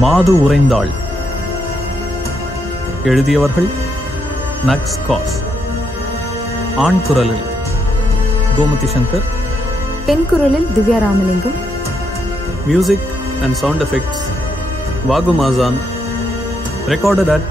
மாது உறைந்தாள். எழுதியவர்கள் நக்ஸ் காஸ். ஆண் குரலில் கோமதி சங்கர். பெண் குரலில் Divya Ramalingam. Music and sound effects Vagu Masan. Recorded at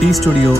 the studio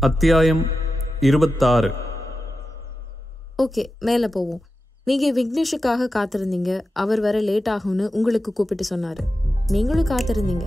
அத்தியாயம் இருபத்தாறு. ஓகே மேலே போவோம். நீங்கள் விக்னேஷுக்காக காத்திருந்தீங்க. அவர் வர லேட் ஆகும்னு உங்களுக்கு கூப்பிட்டு சொன்னார். நீங்களும் காத்திருந்தீங்க.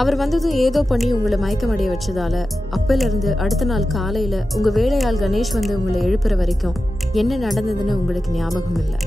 அவர் வந்ததும் ஏதோ பண்ணி உங்களை மயக்கமடைய வச்சதால அப்பையிலிருந்து அடுத்த நாள் காலையில் உங்கள் வேலையாள் கணேஷ் வந்து உங்களை எழுப்புற வரைக்கும் என்ன நடந்ததுன்னு உங்களுக்கு ஞாபகம் இல்லை.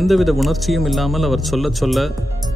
எந்தவித உணர்ச்சியும் இல்லாமல் அவர் சொல்ல சொல்ல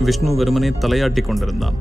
விஷ்ணு வெறுமனே தலையாட்டி கொண்டிருந்தான்.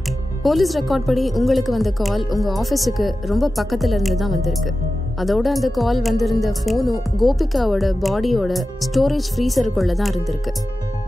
போலீஸ் ரெக்கார்ட் படி உங்களுக்கு வந்த கால் உங்கள் ஆஃபீஸுக்கு ரொம்ப பக்கத்தில் இருந்து தான் வந்திருக்கு. அதோட அந்த கால் வந்திருந்த ஃபோனும் கோபிகாவோட பாடியோட ஸ்டோரேஜ் ஃப்ரீசருக்குள்ள தான் இருந்திருக்கு.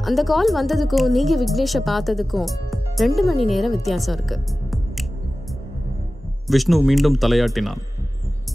அந்த கால் வந்ததுக்கும் நீங்கள் விக்னேஷை பார்த்ததுக்கும் ரெண்டு மணி நேரம் வித்தியாசம் இருக்கு. விஷ்ணு மீண்டும் தலையாட்டினான்.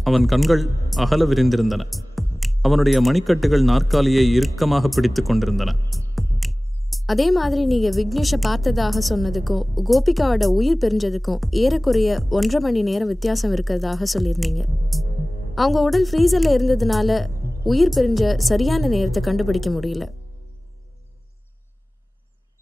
அவன் கண்கள் அகல விரிந்திருந்தன. அவனுடைய மணிக்கட்டுகள் நாற்காலியை இறுக்கமாக பிடித்துக் கொண்டிருந்தன. அதே மாதிரி நீங்க விக்னேஷை பார்த்ததாக சொன்னதுக்கும் கோபிகாவோட உயிர் பிரிஞ்சதுக்கும் ஏறக்குறைய ஒன்றரை மணி நேரம் வித்தியாசம் இருக்கிறதாக சொல்லியிருந்தீங்க. அவங்க உடல் ஃப்ரீசர்ல இருந்ததுனால உயிர் பிரிஞ்ச சரியான நேரத்தை கண்டுபிடிக்க முடியல.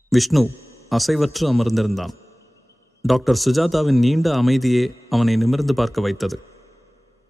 விஷ்ணு அசைவற்று அமர்ந்திருந்தான். டாக்டர் சுஜாதாவின் நீண்ட அமைதியே அவனை நிமிர்ந்து பார்க்க வைத்தது.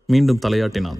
மீண்டும் தலையாட்டினான்.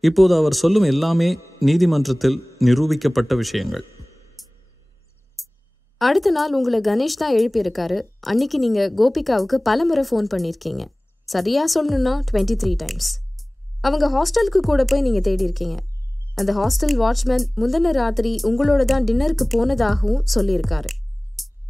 இப்போது அவர் சொல்லும் எல்லாமே நீதிமன்றத்தில் நிரூபிக்கப்பட்ட விஷயங்கள். அடுத்த நாள் உங்களை கணேஷ் தான் எழுப்பியிருக்காரு. அன்னைக்கு நீங்க கோபிகாவுக்கு பலமுறை ஃபோன் பண்ணியிருக்கீங்க. சரியா சொல்லணும்னா டுவெண்ட்டி த்ரீ டைம்ஸ் அவங்க ஹாஸ்டலுக்கு கூட போய் நீங்க தேடி இருக்கீங்க அந்த ஹாஸ்டல் வாட்ச்மேன் முந்தின ராத்திரி உங்களோட தான் டின்னருக்கு போனதாகவும் சொல்லியிருக்காரு.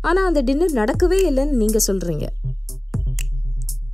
ஆனா அந்த டின்னர் நடக்கவே இல்லைன்னு நீங்க சொல்றீங்க.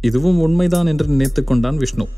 இதுவும் உண்மைதான் என்று நினைத்துக் கொண்டான் விஷ்ணு.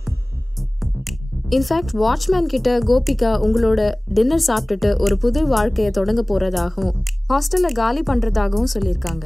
இன்ஃபேக்ட் வாட்ச்மேன் கிட்ட கோபிகா உங்களோட டின்னர் சாப்பிட்டுட்டு ஒரு புது வாழ்க்கையை தொடங்க போறதாகவும் ஹாஸ்டல்ல காலி பண்றதாகவும் சொல்லியிருக்காங்க.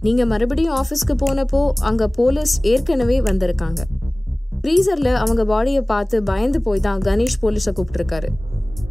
நீங்க மறுபடியும் ஆஃபீஸ்க்கு போனப்போ அங்க போலீஸ் ஏற்கனவே வந்திருக்காங்க. ஃப்ரீசர்ல அவங்க பாடியை பார்த்து பயந்து போய் தான் கணேஷ் போலீஸை கூப்பிட்டுருக்காரு.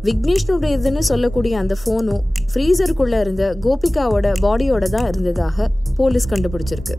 விக்னேஷ்னுடையதுன்னு சொல்லக்கூடிய அந்த ஃபோனும் ஃப்ரீசருக்குள்ள இருந்த கோபிகாவோட பாடியோட தான் இருந்ததாக போலீஸ் கண்டுபிடிச்சிருக்கு.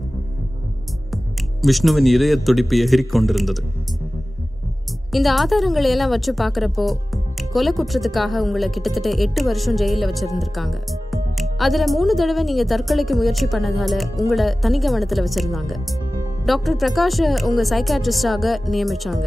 விஷ்ணுவின் இதய துடிப்பு எகிறிக் கொண்டிருந்தது. இந்த ஆதாரங்களை எல்லாம் வச்சு பார்க்குறப்போ கொலை குற்றத்துக்காக உங்களை கிட்டத்தட்ட எட்டு வருஷம் ஜெயிலில் வச்சிருந்திருக்காங்க. அதுல மூணு தடவை நீங்க தற்கொலைக்கு முயற்சி பண்ணதால உங்களை தனி கவனத்துல வச்சிருந்தாங்க. டாக்டர் பிரகாஷை உங்கள் சைக்காட்ரிஸ்டாக நியமித்தாங்க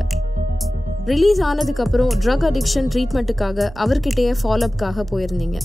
ரிலீஸ் ஆனதுக்கப்புறம் ட்ரக் அடிக்ஷன் ட்ரீட்மெண்ட்டுக்காக அவர்கிட்டயே ஃபாலோஅப்காக போயிருந்தீங்க.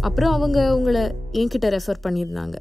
அப்புறம் அவங்க உங்களை என்கிட்ட ரெஃபர் பண்ணியிருந்தாங்க.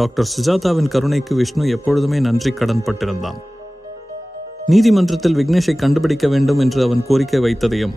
டாக்டர் சுஜாதாவின் கருணைக்கு விஷ்ணு எப்பொழுதுமே நன்றி கடன் பட்டிருந்தான். நீதிமன்றத்தில் விக்னேஷை கண்டுபிடிக்க வேண்டும் என்று அவன் கோரிக்கை வைத்ததையும்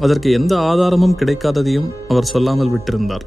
அதற்கு எந்த ஆதாரமும் கிடைக்காததையும் அவர் சொல்லாமல் விட்டிருந்தார்.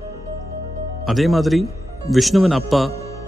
அதே மாதிரி விஷ்ணுவின் அப்பா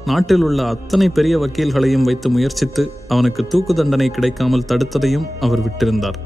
நாட்டில் உள்ள அத்தனை பெரிய வக்கீல்களையும் வைத்து முயற்சித்து அவனுக்கு தூக்கு தண்டனை கிடைக்காமல் தடுத்ததையும் அவர் விட்டிருந்தார்.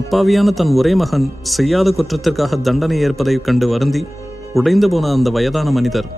அப்பாவியான தன் ஒரே மகன் செய்யாத குற்றத்திற்காக தண்டனை ஏற்பதை கண்டு வருந்தி உடைந்து போன அந்த வயதான மனிதர்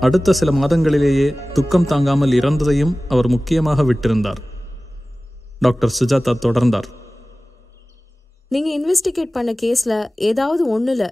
அடுத்த சில மாதங்களிலேயே துக்கம் தாங்காமல் இறந்ததையும் அவர் முக்கியமாக விட்டிருந்தார். டாக்டர் சுஜாதா தொடர்ந்தார். நீங்க இன்வெஸ்டிகேட் பண்ண கேஸ்ல ஏதாவது ஒண்ணுல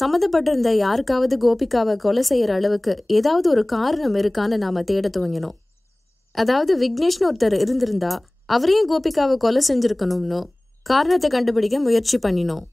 சம்மந்தப்பட்டிருந்த யாருக்காவது கோபிகாவை கொலை செய்யற அளவுக்கு ஏதாவது ஒரு காரணம் இருக்கான்னு நாம தேட துவங்கினோம். அதாவது விக்னேஷ்னு ஒருத்தர் இருந்திருந்தா அவரையும் கோபிகாவை கொலை செஞ்சிருக்கணும்னு காரணத்தை கண்டுபிடிக்க முயற்சி பண்ணினோம்.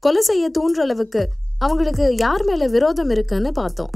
கொலை செய்ய தூண்டுற அளவுக்கு அவங்களுக்கு யார் மேல விரோதம் இருக்குன்னு பார்த்தோம்.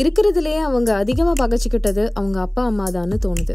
இருக்கிறதுலயே அவங்க அதிகமா பகச்சுக்கிட்டது அவங்க அப்பா அம்மா தான்னு தோணுது.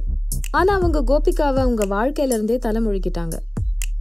ஆனா அவங்க கோபிகாவை அவங்க வாழ்க்கையில இருந்தே தலைமொழிக்கிட்டாங்க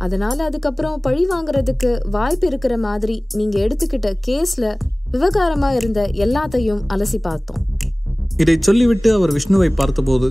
அதனால அதுக்கப்புறம் பழி வாங்குறதுக்கு வாய்ப்பு இருக்கிற மாதிரி நீங்க எடுத்துக்கிட்ட கேஸ்ல விவகாரமா இருந்த எல்லாத்தையும் அலசி பார்த்தோம். இதை சொல்லிவிட்டு அவர் விஷ்ணுவை பார்த்தபோது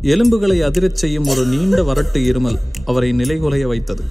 எலும்புகளை அதிரச் செய்யும் ஒரு நீண்ட வரட்டு இருமல் அவரை நிலைகுலைய வைத்தது.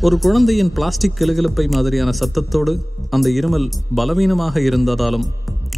ஒரு குழந்தையின் பிளாஸ்டிக் கிளுகிழப்பை மாதிரியான சத்தத்தோடு அந்த இருமல் பலவீனமாக இருந்ததாலும்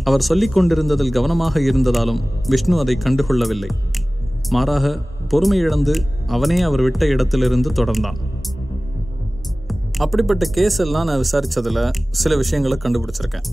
அவர் சொல்லிக் கொண்டிருந்ததில் கவனமாக இருந்ததாலும் விஷ்ணு அதை கண்டுகொள்ளவில்லை. மாறாக பொறுமை இழந்து அவனே அவர் விட்ட இடத்திலிருந்து தொடர்ந்தான். அப்படிப்பட்ட கேஸ் எல்லாம் நான் விசாரிச்சதுல சில விஷயங்களை கண்டுபிடிச்சிருக்கேன்.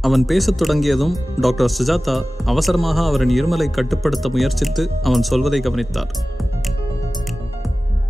அவன் பேசத் தொடங்கியதும் டாக்டர் சுஜாதா அவசரமாக அவரின் இருமலை கட்டுப்படுத்த முயற்சித்து அவன் சொல்வதை கவனித்தார்.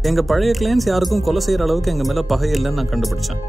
எங்க பழைய கிளையன்ஸ் யாருக்கும் கொலை செய்யற அளவுக்கு எங்க மேல பகை இல்லைன்னு நான் கண்டுபிடிச்சேன்.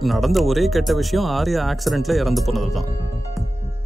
நடந்த ஒரே கெட்ட விஷயம் ஆர்யா ஆக்சிடென்ட்ல இறந்து போனது தான்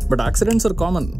பட் ஆக்சிடென்ட்ஸ் ஆர் காமன்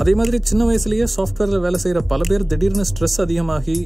அதே மாதிரி சின்ன வயசுலேயே சாஃப்ட்வேரில் வேலை செய்கிற பல பேர் திடீர்னு ஸ்ட்ரெஸ் அதிகமாகி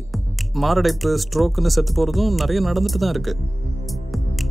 மாரடைப்பு ஸ்ட்ரோக்குன்னு செத்து போகிறதும் நிறைய நடந்துட்டு தான் இருக்கு.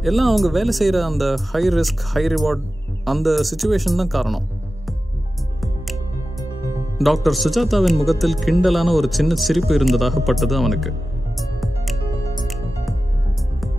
எல்லாம் அவங்க வேலை செய்கிற அந்த ஹை ரிஸ்க் ஹை ரிவார்ட் அந்த சுச்சுவேஷன் தான் காரணம். டாக்டர் சுஜாதாவின் முகத்தில் கிண்டலான ஒரு சின்ன சிரிப்பு இருந்ததாக பட்டது அவனுக்கு.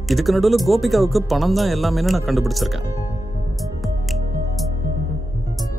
இதுக்கு நடுவில் கோபிகாவுக்கு பணம் தான் எல்லாமே நான் கண்டுபிடிச்சிருக்கேன்.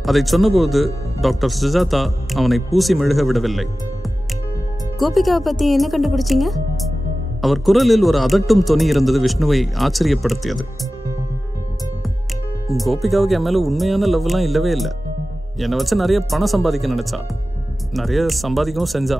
அதை சொன்னபோது டாக்டர் சுஜாதா அவனை பூசி மெழுக விடவில்லை. கோபிகாவை பத்தி என்ன கண்டுபிடிச்சீங்க? அவர் குரலில் ஒரு அதட்டும் தொனி இருந்தது விஷ்ணுவை ஆச்சரியப்படுத்தியது. கோபிகாவுக்கு என் மேல உண்மையான லவ்லாம் இல்லவே இல்லை. என்னை வச்சு நிறைய பணம் சம்பாதிக்க நினைச்சா. நிறைய சம்பாதிக்கவும் செஞ்சா.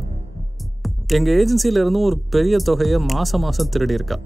எங்க ஏஜென்சியில இருந்தும் ஒரு பெரிய தொகையை மாசம் மாசம் திருடி இருக்கா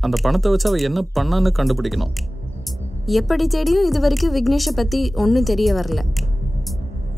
அந்த பணத்தை வச்சு அவ என்ன பண்ணான்னு கண்டுபிடிக்கணும். எப்படி தேடியும் இது வரைக்கும் விக்னேஷை பத்தி ஒன்றும் தெரிய வரல.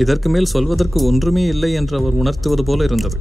இதற்கு மேல் சொல்வதற்கு ஒன்றுமே இல்லை என்று அவர் உணர்த்துவது போல இருந்தது.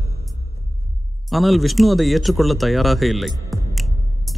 ஆனால் விஷ்ணு அதை ஏற்றுக்கொள்ள தயாராக இல்லை.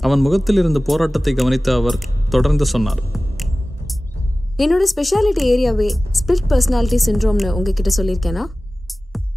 அவன் முகத்தில் இருந்த போராட்டத்தை கவனித்த அவர் தொடர்ந்து சொன்னார். என்னோட ஸ்பெஷாலிட்டி ஏரியாவே ஸ்பிளிட் பர்சனாலிட்டி சிண்ட்ரோம்னு உங்ககிட்ட சொல்லியிருக்கேனா?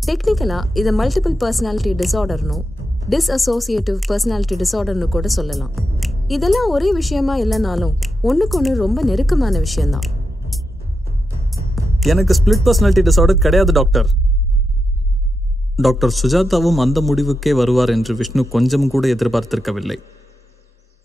டெக்னிக்கலா இதை மல்டிபிள் பர்சனாலிட்டி டிசார்டர்னும் டிஸ்அசோசியேட்டிவ் பர்சனாலிட்டி டிசார்டர்னு கூட சொல்லலாம். இதெல்லாம் ஒரே விஷயமா இல்லைனாலும் ஒன்றுக்கு ஒன்று ரொம்ப நெருக்கமான விஷயம்தான். எனக்கு ஸ்பிளிட் பர்சனாலிட்டி டிசார்டர் கிடையாது டாக்டர் டாக்டர் சுஜாதாவும் அந்த முடிவுக்கே வருவார் என்று விஷ்ணு கொஞ்சம் கூட எதிர்பார்த்திருக்கவில்லை.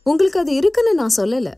உங்களுக்கு அது இருக்குன்னு நான் சொல்லல.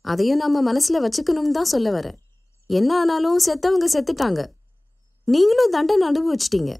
அதையும் நம்ம மனசுல வச்சுக்கணும்னு தான் சொல்ல வரேன் என்ன ஆனாலும் செத்தவங்க செத்துட்டாங்க. நீங்களும் தண்டனை அனுபவிச்சிட்டீங்க.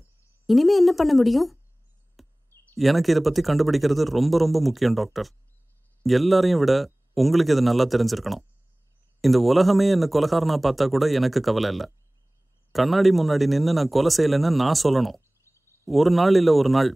இனிமே என்ன பண்ண முடியும்? எனக்கு இதை பற்றி கண்டுபிடிக்கிறது ரொம்ப ரொம்ப முக்கியம் டாக்டர் எல்லாரையும் விட உங்களுக்கு இது நல்லா தெரிஞ்சிருக்கணும். இந்த உலகமே என்னை கொலகாரனா பார்த்தா கூட எனக்கு கவலை இல்லை. கண்ணாடி முன்னாடி நின்று நான் கொலை செய்யலைன்னு நான் சொல்லணும். ஒரு நாள் இல்லை ஒரு நாள்.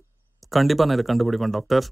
கண்டிப்பாக நான் இதை கண்டுபிடிப்பேன் டாக்டர்.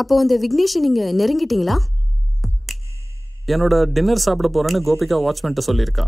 அப்போ அந்த விக்னேஷை நீங்க நெருங்கிட்டீங்களா? என்னோட டின்னர் சாப்பிட போகிறேன்னு கோபிகா வாட்ச்மேன்ட்ட சொல்லியிருக்கா.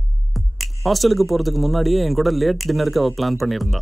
ஹாஸ்டலுக்கு போகிறதுக்கு முன்னாடியே என் கூட லேட் டின்னருக்கு அவள் பிளான் பண்ணியிருந்தா.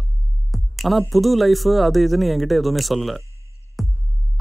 ஆனால் புது லைஃபு அது இதுன்னு என்கிட்ட எதுவுமே சொல்லலை.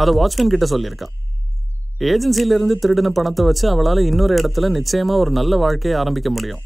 அதை வாட்ச்மேன் கிட்ட சொல்லியிருக்கா. ஏஜென்சியிலேருந்து திருடின பணத்தை வச்சு அவளால் இன்னொரு இடத்துல நிச்சயமாக ஒரு நல்ல வாழ்க்கையை ஆரம்பிக்க முடியும்.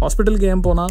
ஹாஸ்பிட்டலுக்கு ஏன் போனா?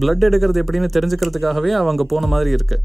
பிளட் எடுக்கிறது எப்படின்னு தெரிஞ்சுக்கிறதுக்காகவே அவ அங்கே போன மாதிரி இருக்கு.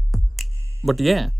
பட் ஏன்?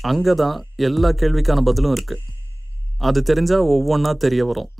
அங்கே தான் எல்லா கேள்விக்கான பதிலும் இருக்கு. அது தெரிஞ்சா ஒவ்வொன்றா தெரிய வரும்.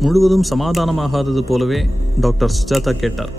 முழுவதும் சமாதானமாகாதது போலவே டாக்டர் சுஜாதா கேட்டார்.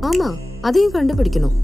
ஆமா அதையும் கண்டுபிடிக்கணும்.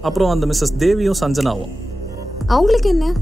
அப்புறம் அந்த மிஸ்ஸஸ் தேவியும் சஞ்சனாவும். அவங்களுக்கு என்ன?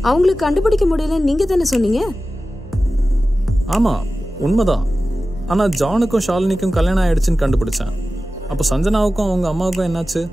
அவங்களுக்கு கண்டுபிடிக்க முடியலன்னு நீங்க தானே சொன்னீங்க? ஆமாம் உண்மைதான். ஆனால் ஜானுக்கும் ஷாலினிக்கும் கல்யாணம் ஆயிடுச்சுன்னு கண்டுபிடிச்சேன். அப்போ சஞ்சனாவுக்கும் அவங்க அம்மாவுக்கும் என்னாச்சு?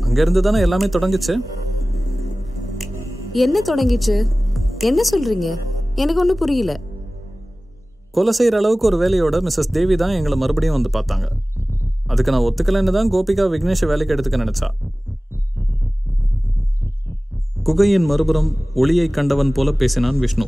அங்கேருந்து தானே எல்லாமே தொடங்குச்சு? என்ன தொடங்கிச்சு? என்ன சொல்றீங்க? எனக்கு ஒன்றும் புரியல. கொலை செய்கிற அளவுக்கு ஒரு வேலையோட மிஸ்ஸஸ் தேவி தான் எங்களை மறுபடியும் வந்து பார்த்தாங்க. அதுக்கு நான் ஒத்துக்கலைன்னு தான் கோபிகா விக்னேஷை வேலைக்கு எடுத்துக்க நினைச்சா. குகையின் மறுபுறம் ஒளியை கண்டவன் போல பேசினான் விஷ்ணு.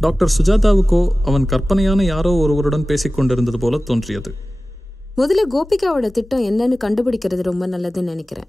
டாக்டர் சுஜாதாவுக்கோ அவன் கற்பனையான யாரோ ஒருவருடன் பேசிக் கொண்டிருந்தது போல தோன்றியது. முதல்ல கோபிகாவோட திட்டம் என்னன்னு கண்டுபிடிக்கிறது ரொம்ப நல்லதுன்னு நினைக்கிறேன்.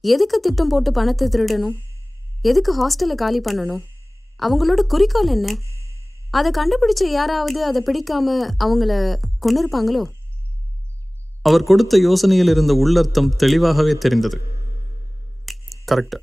எதுக்கு திட்டம் போட்டு பணத்தை திருடணும்? எதுக்கு ஹாஸ்டலை காலி பண்ணணும்? அவங்களோட குறிக்கோள் என்ன? அதை கண்டுபிடிச்ச யாராவது அதை பிடிக்காம அவங்கள கொண்டு இருப்பாங்களோ அவர் கொடுத்த யோசனையில் இருந்த உள்ளர்த்தம் தெளிவாகவே தெரிந்தது. கரெக்ட்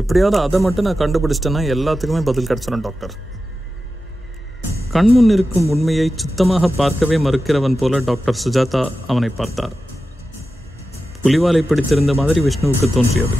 எப்படியாவது அதை மட்டும் நான் கண்டுபிடிச்சிட்டேன்னா எல்லாத்துக்குமே பதில் கிடைச்சிடும் டாக்டர் கண்முன் இருக்கும் உண்மையை சுத்தமாக பார்க்கவே மறுக்கிறவன் போல டாக்டர் சுஜாதா அவனை பார்த்தார். புலிவாலை பிடித்திருந்த மாதிரி விஷ்ணுவுக்கு தோன்றியது.